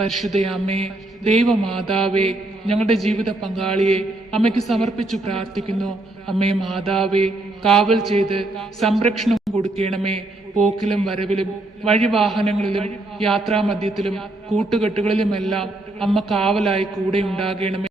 പരിശുദ്ധയമ്മേ ദൈവമാതാവേ ഞങ്ങളുടെ ജീവിത പങ്കാളിയെ അമ്മയ്ക്ക് സമർപ്പിച്ചു പ്രാർത്ഥിക്കുന്നു. അമ്മേ മാതാവേ കാവൽ ചെയ്ത് സംരക്ഷണം കൊടുക്കണമേ. പോക്കിലും വരവിലും വഴിവാഹനങ്ങളിലും യാത്രാമധ്യത്തിലും കൂട്ടുകെട്ടുകളിലുമെല്ലാം അമ്മ കാവലായി കൂടെ ഉണ്ടാകണമേ.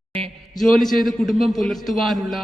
ജോലി ചെയ്ത് കുടുംബം പുലർത്തുവാനുള്ള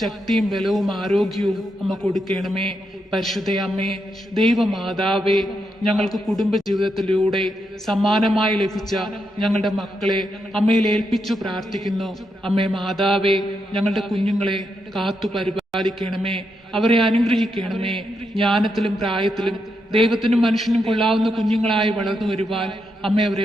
ശക്തിയും ബലവും ആരോഗ്യവും അമ്മ കൊടുക്കണമേ. പരിശുദ്ധയമ്മേ ദൈവമാതാവേ ഞങ്ങൾക്ക് കുടുംബ ജീവിതത്തിലൂടെ സമ്മാനമായി ലഭിച്ച ഞങ്ങളുടെ മക്കളെ അമ്മയിൽ ഏൽപ്പിച്ചു പ്രാർത്ഥിക്കുന്നു. അമ്മേ മാതാവേ ഞങ്ങളുടെ കുഞ്ഞുങ്ങളെ കാത്തു പരിപാലിക്കണമേ. അവരെ അനുഗ്രഹിക്കണമേ. ജ്ഞാനത്തിലും പ്രായത്തിലും ദൈവത്തിനും മനുഷ്യനും കൊള്ളാവുന്ന കുഞ്ഞുങ്ങളായി വളർന്നു വരുവാൻ അമ്മ അവരെ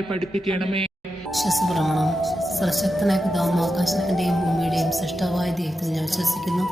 പഠിപ്പിക്കണമേ. വിശ്വസപ്രമാണം സർശക്തനായ പിതാവും ആകാശത്തിന്റെയും ഭൂമിയുടെയും സൃഷ്ടവായ ദൈവത്തിൽ ഞാൻ വിശ്വസിക്കുന്നു.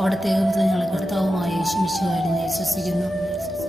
അവിടുത്തെ ഏകപുത്രൻ ഞങ്ങളെ കർത്താവുമായ യേശുമിശുകാരി ഞാൻ വിശ്വസിക്കുന്നു.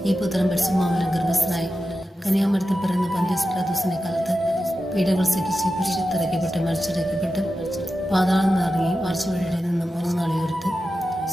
ഈ പുത്രൻ പരിശുമാമല ഗർഭസ്ഥനായി കനിയാമരത്തിൽ പിറന്ന് പന്ത്യസ്പ്രാദൂസിനെ കാലത്ത് പീഡകൾ സഹിച്ച് കുരിശത്തിറക്കപ്പെട്ട് മരിച്ചിറക്കപ്പെട്ട് പാതാളം നിറങ്ങി മരിച്ചുവഴിയുടെ നിന്ന് മൂന്ന് നാൾ ഉയർത്ത്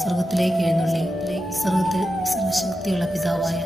സ്വർഗത്തിലേക്ക് എഴുന്നള്ളി. സ്വർഗത്തിൽ സർവശക്തിയുള്ള പിതാവായ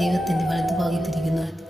ദൈവത്തിന്റെ വലതുഭാഗത്തിരിക്കുന്നു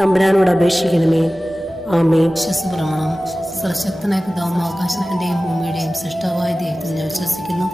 തമ്പുരാനോട് അപേക്ഷിക്കണമേ. ആമേ വിശ്വസപ്രമാണം. സർശക്തനായ പിതാവും ആകാശത്തിന്റെയും ഭൂമിയുടെയും സൃഷ്ടാവായ ദൈവത്തിൽ ഞാൻ വിശ്വസിക്കുന്നു.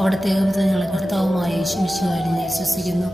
അവിടുത്തെ ഞങ്ങളെ കർത്താവുമായ യേശുമിശുകാരി ഞാൻ വിശ്വസിക്കുന്നു.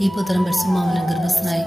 ഈ പുത്രൻ പരിശുമാമന ഗർഭസ്ഥനായി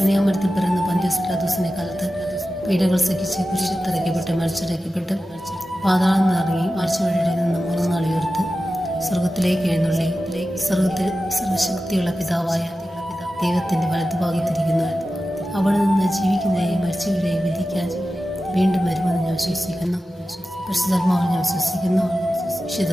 കനിയാമരത്തിൽ പിറന്ന പന്ത്യസ്പ്രാദൂസിനെ കാലത്ത് പീഡകൾ സഹിച്ച് കുരിശത്തിറക്കപ്പെട്ട് മരിച്ചിറക്കപ്പെട്ട് പാതാളം നിറങ്ങി മരിച്ചുവഴിയിൽ നിന്ന് മൂന്ന് നാളിയോർത്ത് സ്വർഗത്തിലേക്ക് എഴുന്നള്ളി. സ്വർഗത്തിൽ സർവശക്തിയുള്ള പിതാവായ ദൈവത്തിന്റെ വലതുഭാഗത്തിരിക്കുന്നു അവിടെ നിന്ന് ജീവിക്കുന്നതായി മരിച്ചവരെയും വിധിക്കാൻ വീണ്ടും വരുമെന്ന് ഞാൻ വിശ്വസിക്കുന്നു. പരിശുദ്ധാത്മാവിൽ ഞാൻ വിശ്വസിക്കുന്നു. വിശുദ്ധ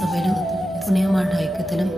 സഭയിലും പുണ്യമായിട്ട് ഐക്യത്തിലും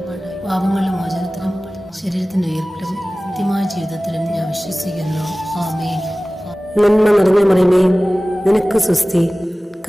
പാപങ്ങളുടെ മോചനത്തിലും ശരീരത്തിന്റെ ഉയർപ്പിലും കൃത്യമായ ജീവിതത്തിലും ഞാൻ വിശ്വസിക്കുന്നു. ആമേ നന്മ നിറഞ്ഞ മറിമേ നിനക്ക് സുസ്തി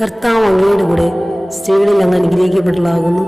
കർത്താവ് അങ്ങയുടെ കൂടെ സ്ത്രീകളിൽ അങ്ങ് അനുഗ്രഹിക്കപ്പെട്ടതാകുന്നു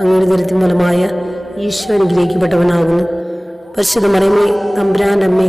അങ്ങയുടെ ദരിദ്രം ഫലമായ ഈശോ അനുഗ്രഹിക്കപ്പെട്ടവനാകുന്നു. പരിശുദ്ധ മറിമേ തമ്പുരാന്റെ അമ്മേ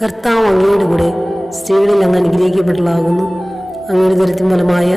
കർത്താവ് അങ്ങയുടെ കൂടെ സ്ത്രീകളിൽ അങ്ങ് അനുഗ്രഹിക്കപ്പെട്ടതാകുന്നു അങ്ങയുടെ ദരത്തിൻ ഫലമായ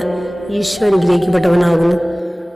ഈശോ അനുഗ്രഹിക്കപ്പെട്ടവനാകുന്നു.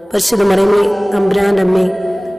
പരിശുദ്ധ മറിയമ്മേ തമ്പുരാന്റെ അമ്മേ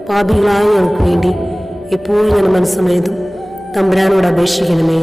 പാപികളായ ഞങ്ങൾക്ക് വേണ്ടി എപ്പോഴും ഞാൻ മനസ്സമയതും തമ്പുരാനോട് അപേക്ഷിക്കണമേ.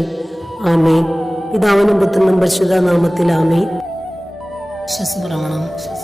ആമേ പിതാവിനും പുത്രനും പരിശുദ്ധ നാമത്തിൽ ആമേ വിശ്വസപ്രമാണം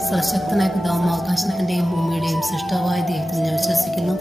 സർശക്തനായ പിതാവും ആകാശത്തിന്റെയും ഭൂമിയുടെയും സൃഷ്ടവായ ദൈവത്തിൽ ഞാൻ വിശ്വസിക്കുന്നു.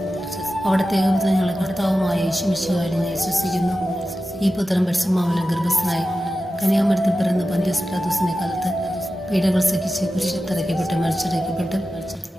അവിടുത്തെ ഞങ്ങളുടെ കർത്താവുമായ യേശുമിശുകാരി ഞാൻ വിശ്വസിക്കുന്നു. ഈ പുത്രൻ പരിശുമാവലം ഗർഭസ്ഥനായി കന്യാമരത്തിൽ പിറന്ന് പന്ത്യസ്പ്രാദൂസിനെ കാലത്ത് പീഡകൾ സഹിച്ച് കുരിശത്തിറക്കപ്പെട്ട് മരിച്ചടയ്ക്കപ്പെട്ട്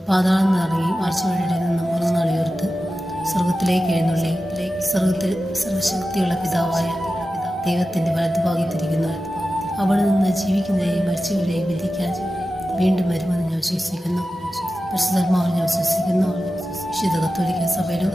പാതാളം നിറങ്ങി ആഴ്ചവഴിയുടെ നിന്ന് മൂന്ന് നാളിയോർത്ത് സ്വർഗത്തിലേക്ക് എഴുന്നള്ളി. സ്വർഗത്തിൽ സർവശക്തിയുള്ള പിതാവായ ദൈവത്തിന്റെ വലതുഭാഗത്തിരിക്കുന്നു. അവിടെ നിന്ന് ജീവിക്കുന്നതിനെയും മരിച്ചവരെയും വിധിക്കാൻ വീണ്ടും വരുമെന്ന് ഞാൻ വിശ്വസിക്കുന്നു. പരിശുദ്ധാത്മാവിൽ ഞാൻ വിശ്വസിക്കുന്നു. വിശുദ്ധ കത്തോലിക്ക സഭയിലും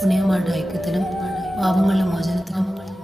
പുണ്യമാരുടെ ഐക്യത്തിലും പാപങ്ങളുടെ മോചനത്തിലും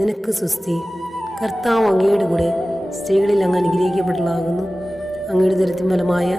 നിനക്ക് സുസ്തി കർത്താവ് അങ്ങയുടെ കൂടെ സ്ത്രീകളിൽ അങ്ങ് അനുഗ്രഹിക്കപ്പെട്ടതാകുന്നു അങ്ങയുടെ ദരത്തിൻ ഫലമായ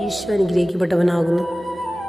ഈശോ അനുഗ്രഹിക്കപ്പെട്ടവനാകുന്നു.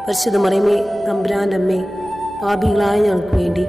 പരിശുദ്ധ മറിയമേ തമ്പുരാന്റെ അമ്മേ പാപികളായ ഞങ്ങൾക്ക് വേണ്ടി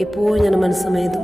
എപ്പോഴും ഞാൻ മനസ്സമയത്തും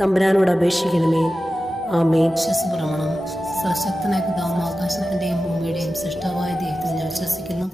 തമ്പുരാനോട് അപേക്ഷിക്കണമേ. ആമേ വിശ്വസപ്രമാണം. സർശക്തനായ പിതാവും ആകാശത്തിന്റെയും ഭൂമിയുടെയും സൃഷ്ടാവായ ദൈവത്തിൽ ഞാൻ വിശ്വസിക്കുന്നു.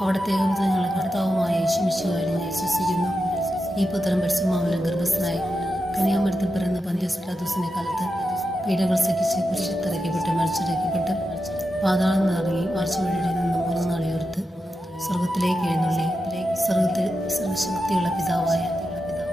അവിടുത്തെ ഞങ്ങളുടെ കർത്താവുമായ ഞാൻ വിശ്വസിക്കുന്നു. ഈ പുത്രം പരിശുമാവിലും ഗർഭസ്ഥനായി കന്യാമരത്തിൽ പിറന്ന പന്ത്യസ്പ്രാദൂസിന്റെ കാലത്ത് പീഡകൾ സഹിച്ച് കുറിച്ച് കുരിശത്തിറക്കപ്പെട്ട് മരിച്ചിറക്കപ്പെട്ട് പാതാളം നിറങ്ങി മരിച്ചുവഴിയിൽ നിന്ന് മൂന്ന് നാളിയോർത്ത് സ്വർഗത്തിലേക്ക് എഴുന്നള്ളി. സ്വർഗത്തിൽ സർവശക്തിയുള്ള പിതാവായ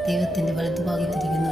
ദൈവത്തിന്റെ വലതുഭാഗത്തിരിക്കുന്ന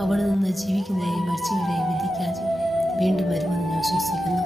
അവിടെ നിന്ന് ജീവിക്കുന്നതിനെയും മരിച്ചവരെയും വിധിക്കാൻ വീണ്ടും വരുമെന്ന് ഞാൻ വിശ്വസിക്കുന്നു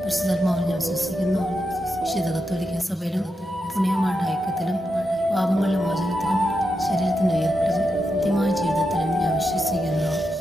പരിശുദ്ധാത്മാവിൽ ഞാൻ വിശ്വസിക്കുന്നു വിശുദ്ധ കത്തോലിക്ക സഭയിലും പുണ്യമാരുടെ ഐക്യത്തിലും പാപങ്ങളുടെ മോചനത്തിലും ശരീരത്തിന്റെ ഉയർപ്പിലും കൃത്യമായ ജീവിതത്തിലും she's singing though.